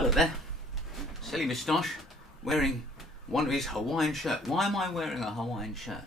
Hello there. Silly moustache wearing one of his Hawaiian shirt. Why am I wearing a Hawaiian shirt?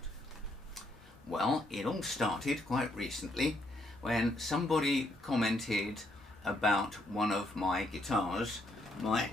Well, it all started quite recently when somebody commented about one of my guitars, my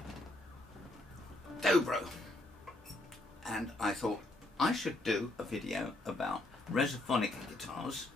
Dobro. And I thought I should do a video about resophonic guitars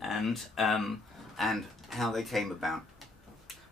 and um, and how they came about.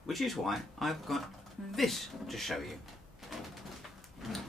Which is why I've got this to show you.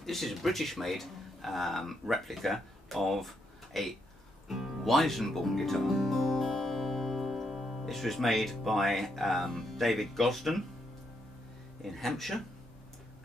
This is a British-made um, replica of a Weissenborn guitar. This was made by um, David Gosden in Hampshire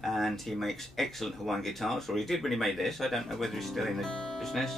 and he makes excellent Hawaiian guitars, or he did when he made this, I don't know whether he's still in the business.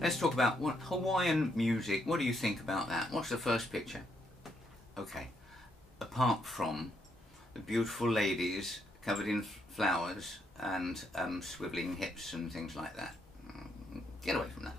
Let's talk about what Hawaiian music, what do you think about that? What's the first picture? Okay, apart from the beautiful ladies covered in flowers and um, swiveling hips and things like that. Get away from that.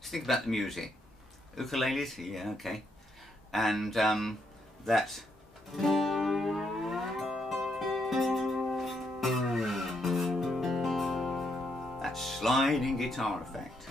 Let's think about the music. Ukuleles, yeah, okay. And um, that that sliding guitar effect.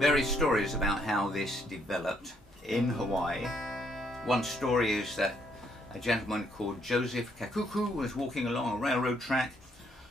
Various stories about how this developed in Hawaii. One story is that a gentleman called Joseph Kekuku was walking along a railroad track,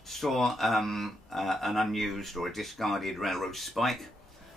saw um, uh, an unused or a discarded railroad spike,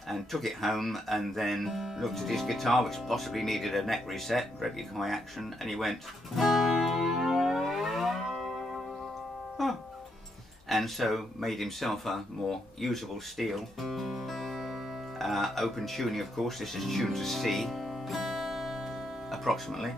and took it home and then looked at his guitar, which possibly needed a neck reset, really high action, and he went, and so made himself a more usable steel. Uh, open tuning, of course, this is tuned to C, approximately.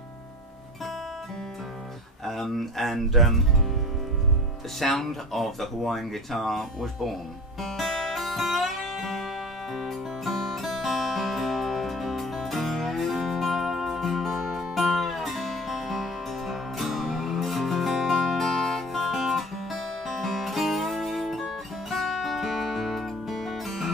Um, and um, the sound of the Hawaiian guitar was born.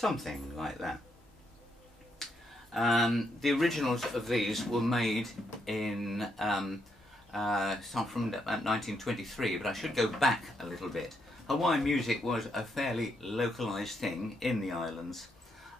Something like that. Um, the originals of these were made in um, uh, from about 1923, but I should go back a little bit. Hawaiian music was a fairly localized thing in the islands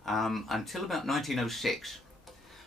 um, until about 1906.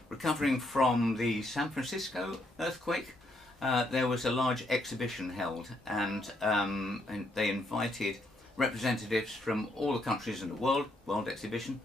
Recovering from the San Francisco earthquake, uh, there was a large exhibition held, and, um, and they invited representatives from all the countries in the world, World Exhibition,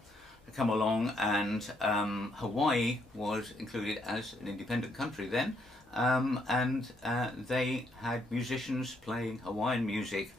come along and um, Hawaii was included as an independent country then um, and uh, they had musicians playing Hawaiian music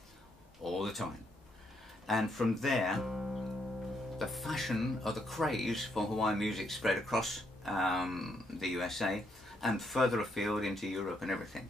all the time. And from there, the fashion or the craze for Hawaiian music spread across um, the USA and further afield into Europe and everything.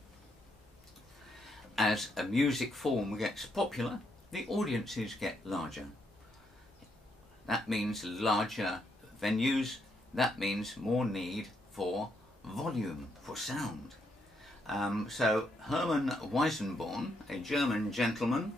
As a music form gets popular, the audiences get larger. That means larger venues, that means more need for volume, for sound. Um, so Hermann Weissenborn, a German gentleman,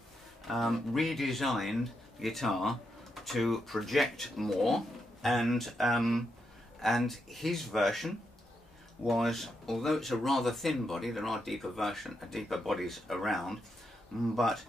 um, redesigned guitar to project more and um, and his version was although it's a rather thin body there are deeper version deeper bodies around but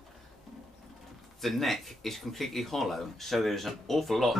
the neck is completely hollow, so there's an awful lot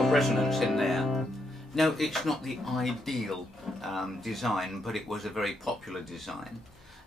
of resonance in there. Now, it's not the ideal um, design, but it was a very popular design,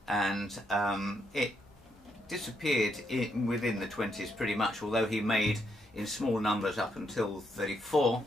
and um, it disappeared in, within the 20s pretty much, although he made in small numbers up until 34.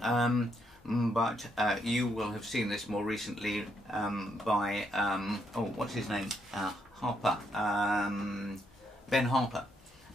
Um, but uh, you will have seen this more recently um, by, um, oh, what's his name? Uh, Harper, um, Ben Harper,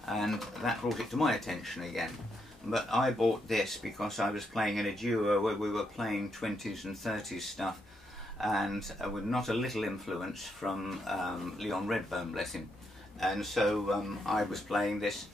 and that brought it to my attention again. But I bought this because I was playing in a duo where we were playing 20s and 30s stuff, and uh, with not a little influence from um, Leon Redbone, bless him. And so um, I was playing this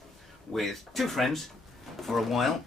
with two friends for a while.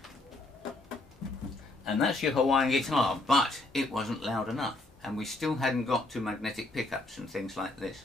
And that's your Hawaiian guitar, but it wasn't loud enough. And we still hadn't got to magnetic pickups and things like this.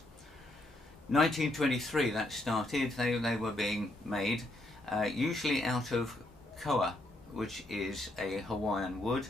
1923 that started, they, they were being made, uh, usually out of koa, which is a Hawaiian wood.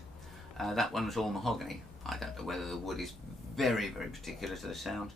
Uh, that one was all mahogany. I don't know whether the wood is very, very particular to the sound.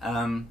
Um,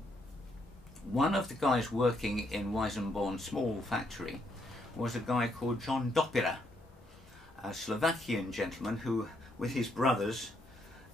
one of the guys working in Weissenborn small factory was a guy called John Dopyera, a Slovakian gentleman who, with his brothers,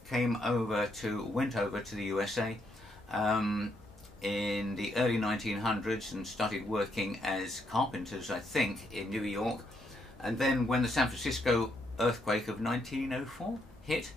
came over to, went over to the USA um, in the early 1900s and started working as carpenters, I think, in New York. And then when the San Francisco earthquake of 1904 hit,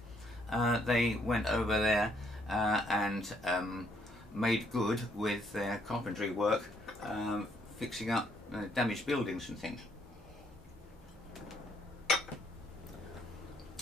uh, they went over there uh, and um, made good with their carpentry work, um, fixing up uh, damaged buildings and things.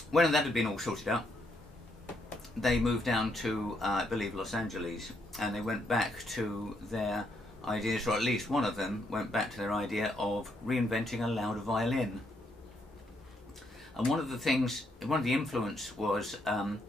When that had been all sorted out, they moved down to, uh, I believe, Los Angeles, and they went back to their ideas, or at least one of them went back to their idea of reinventing a louder violin. And one of the things, one of the influence was um,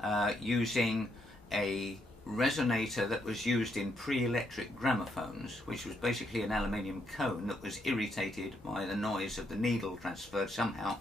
uh, using a resonator that was used in pre-electric gramophones, which was basically an aluminium cone that was irritated by the noise of the needle transferred somehow,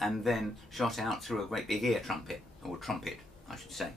and then shot out through a great big ear trumpet, or trumpet, I should say.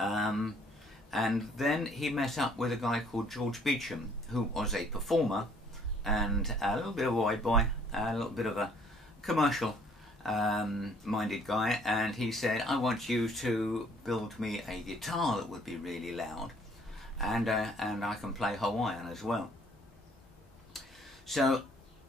Um, and then he met up with a guy called George Beauchamp, who was a performer and a little bit of a wide boy, a little bit of a commercial um, minded guy, and he said, I want you to build me a guitar that would be really loud, and, uh, and I can play Hawaiian as well. So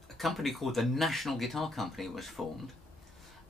a company called the National Guitar Company was formed,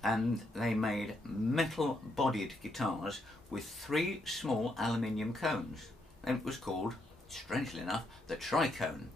and they made metal bodied guitars with three small aluminium cones. And it was called, strangely enough, the tricone.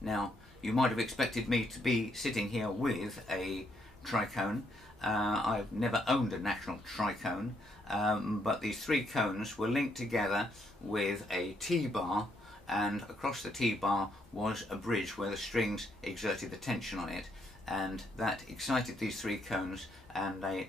Now, you might have expected me to be sitting here with a tricone. Uh, I've never owned a national tricone, um, but these three cones were linked together with a T-bar and across the T-bar was a bridge where the strings exerted the tension on it and that excited these three cones and they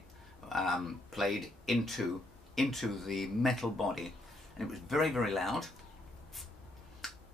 um, played into into the metal body and it was very very loud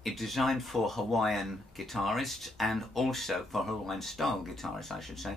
it designed for Hawaiian guitarists and also for Hawaiian style guitarists I should say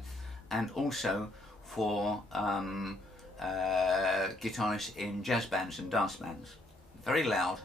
and also for um, uh, guitarists in jazz bands and dance bands. Very loud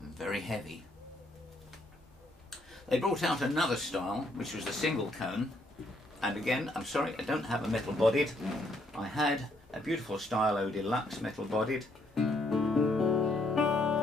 and very heavy. They brought out another style, which was the single cone, and again, I'm sorry, I don't have a metal bodied. I had a beautiful Stylo Deluxe metal bodied,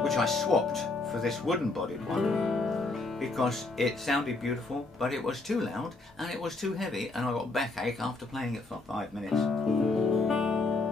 which I swapped for this wooden bodied one because it sounded beautiful, but it was too loud and it was too heavy, and I got backache after playing it for five minutes.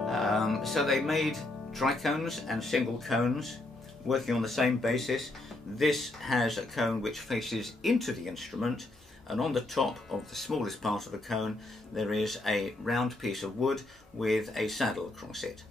Um, so they made tricones and single cones working on the same basis. This has a cone which faces into the instrument, and on the top of the smallest part of the cone there is a round piece of wood with a saddle across it.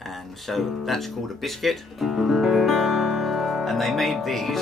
And so that's called a biscuit. And they made these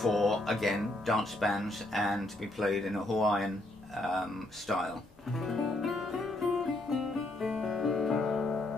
for, again, dance bands and to be played in a Hawaiian um, style.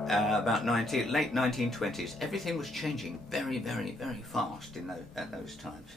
Uh, about 19, late 1920s, everything was changing very, very, very fast in those, at those times.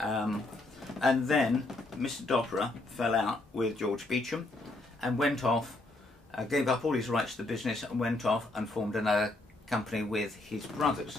Um, and then Mr. Dopyera fell out with George Beauchamp and went off, uh, gave up all his rights to the business and went off and formed another company with his brothers.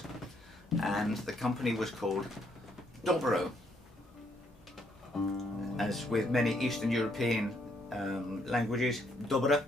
And the company was called dobro. As with many Eastern European um, languages, dobra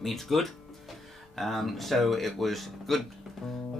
means good. Um, so it was good,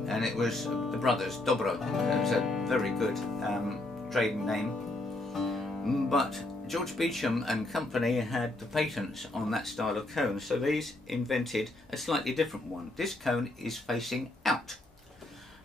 and it was the brothers, dobro. It was a very good um, trading name. But George Beauchamp and company had the patents on that style of cone, so these invented a slightly different one. This cone is facing out.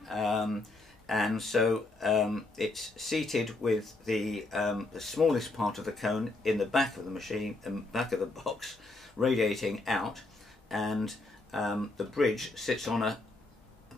Um, and so um, it's seated with the, um, the, smallest part of the cone in the back of the machine, um, back of the box, radiating out, and um, the bridge sits on a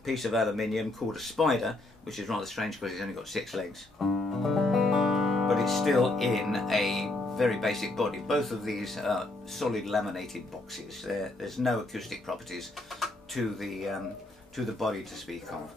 piece of aluminium called a spider, which is rather strange because it's only got six legs. But it's still in a very basic body. Both of these are solid laminated boxes. there's no acoustic properties to the um, to the body to speak of.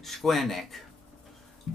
Square neck.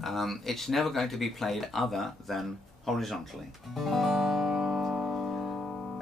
Um, it's never going to be played other than horizontally.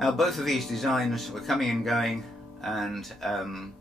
Now both of these designs were coming and going and um,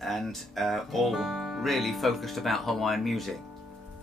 and uh, all really focused about Hawaiian music.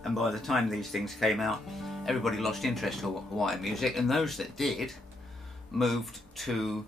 And by the time these things came out, everybody lost interest in Hawaiian music, and those that did moved to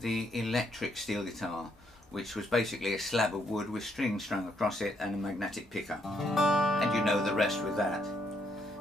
the electric steel guitar, which was basically a slab of wood with strings strung across it and a magnetic picker. And you know the rest with that.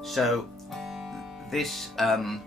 So this um,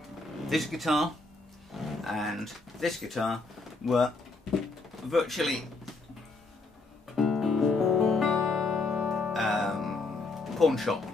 this guitar and this guitar were virtually um, pawn shop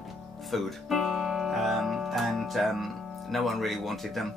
food, um, and um, no one really wanted them.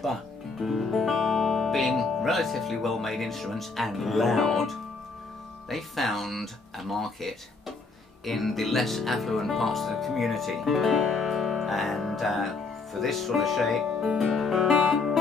But being relatively well-made instruments and loud, they found a market in the less affluent parts of the community, and uh, for this sort of shape.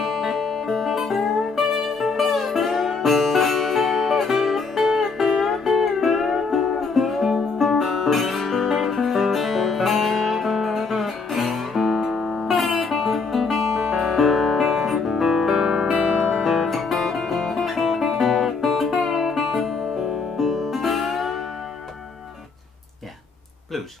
Blues.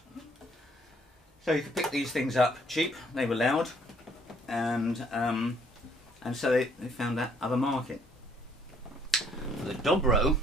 So you could pick these things up cheap, they were loud, and um, and so they, they found that other market. For the Dobro,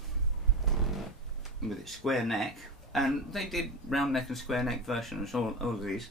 with its square neck, and they did round neck and square neck versions, all, all of these,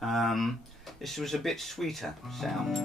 um, this was a bit sweeter sound.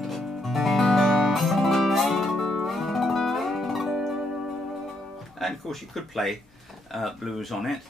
And of course you could play uh, blues on it.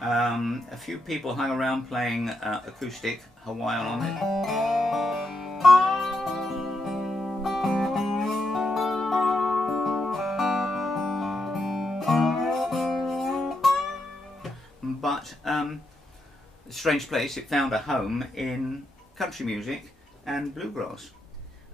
Um, a few people hung around playing uh, acoustic Hawaiian on it. But um, strange place, it found a home in country music and bluegrass.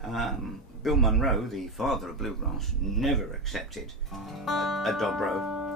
Um, Bill Monroe, the father of bluegrass, never accepted a dobro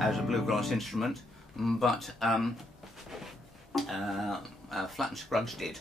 as a bluegrass instrument, but um, uh, uh, Flatt and Scruggs did,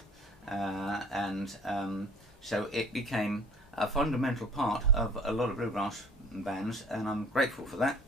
uh, and um, so it became a fundamental part of a lot of bluegrass bands, and I'm grateful for that.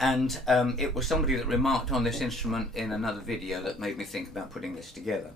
And um, it was somebody that remarked on this instrument in another video that made me think about putting this together.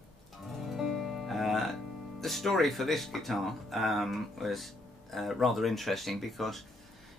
Uh, the story for this guitar um, was uh, rather interesting because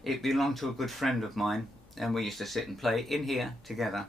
it belonged to a good friend of mine and we used to sit and play in here together.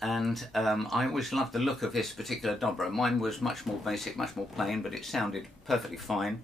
And um, I always loved the look of this particular dobro. Mine was much more basic, much more plain, but it sounded perfectly fine.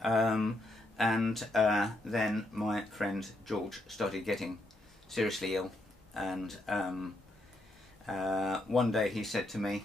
Um, and uh, then my friend George started getting seriously ill. And um, uh, one day he said to me,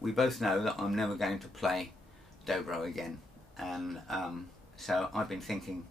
we both know that I'm never going to play dobro again. And um, so I've been thinking,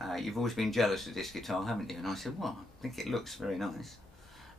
uh, you've always been jealous of this guitar, haven't you? And I said, well, I think it looks very nice.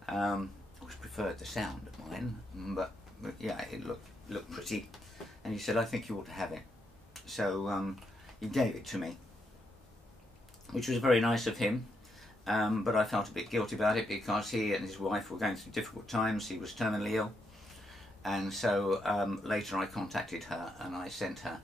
Um, I always preferred the sound of mine, but, but, yeah, it looked, looked pretty. And he said, I think you ought to have it. So um, he gave it to me, which was very nice of him. Um, but I felt a bit guilty about it because he and his wife were going through difficult times. He was terminally ill. And so um, later I contacted her and I sent her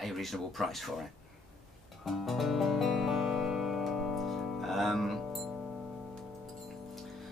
a reasonable price for it. Um,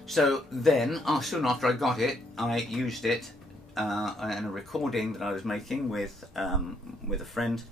so then, uh, soon after I got it, I used it uh, in a recording that I was making with um, with a friend,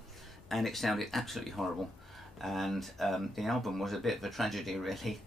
and it sounded absolutely horrible. And um, the album was a bit of a tragedy, really.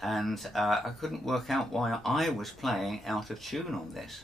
And uh, I couldn't work out why I was playing out of tune on this.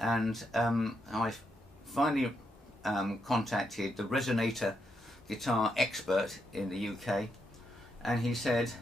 And um, I finally um, contacted the resonator guitar expert in the UK, and he said,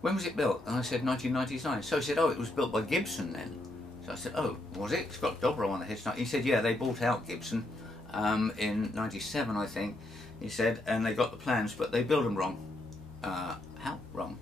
"When was it built?" And I said, "1999." So he said, "Oh, it was built by Gibson then." So I said, "Oh, was it? It's got Dobro on the headstock. He said, "Yeah, they bought out Gibson um, in '97, I think." He said, and they got the plans, but they built them wrong. Uh, how wrong?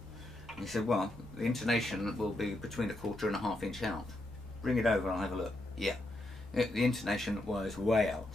he said, "Well, the intonation will be between a quarter and a half inch out. Bring it over and I'll have a look." Yeah, the intonation was way out.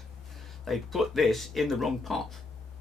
They put this in the wrong pot.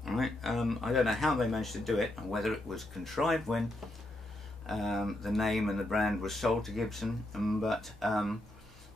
Right. Um, I don't know how they managed to do it, and whether it was contrived when um, the name and the brand was sold to Gibson, um, but um,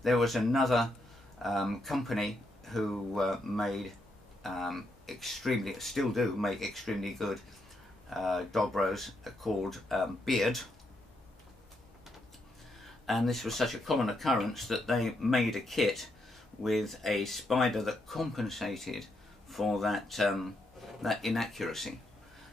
there was another um, company who uh, made um, extremely, still do make extremely good uh, Dobros called um, Beard. And this was such a common occurrence that they made a kit with a spider that compensated for that that inaccuracy.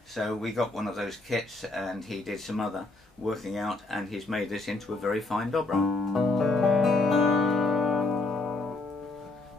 So we got one of those kits and he did some other working out and he's made this into a very fine dobro.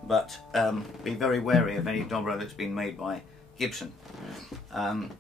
But um, be very wary of any dobro that's been made by Gibson. Um,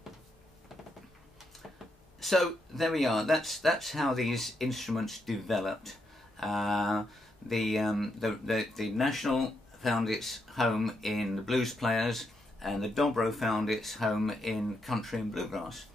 so there we are. That's that's how these instruments developed. Uh, the, um, the, the the National found its home in the blues players and the dobro found its home in country and bluegrass.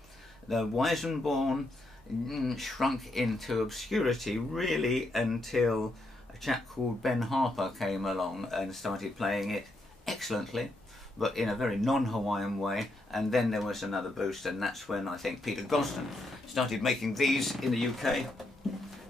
The Weissenborn mm, shrunk into obscurity really until a chap called Ben Harper came along and started playing it excellently, but in a very non-Hawaiian way. And then there was another boost, and that's when I think Peter Gosden started making these in the UK.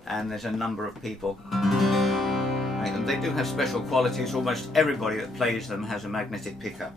And there's a number of people. And they do have special qualities. Almost everybody that plays them has a magnetic pickup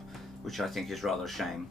which I think is rather a shame.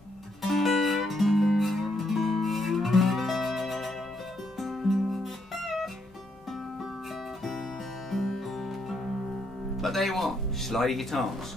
But there you are, slidey guitars.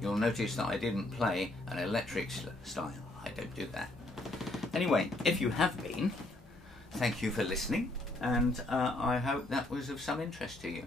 You'll notice that I didn't play an electric style. I don't do that. Anyway, if you have been, thank you for listening, and uh, I hope that was of some interest to you.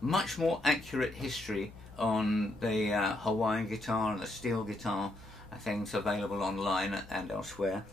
Much more accurate history on the uh, Hawaiian guitar and the steel guitar things available online and elsewhere.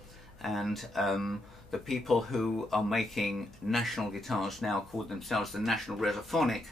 And um, the people who are making national guitars now call themselves the National Resophonic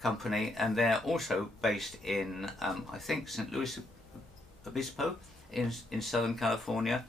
Company, and they're also based in, um, I think, San Luis Obispo in, in Southern California.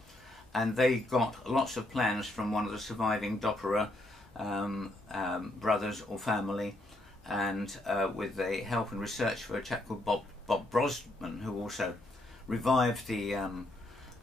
And they got lots of plans from one of the surviving Dopyera um, um, brothers or family and uh, with the help and research for a chap called Bob Bob Brozman, who also revived the um,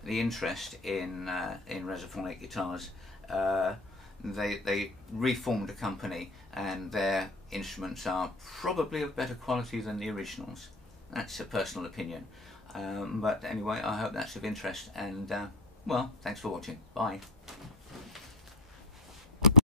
the interest in uh, in resophonic guitars. Uh, they they reformed a company, and their instruments are probably of better quality than the originals. That's a personal opinion, um, but anyway, I hope that's of interest. And uh, well, thanks for watching. Bye.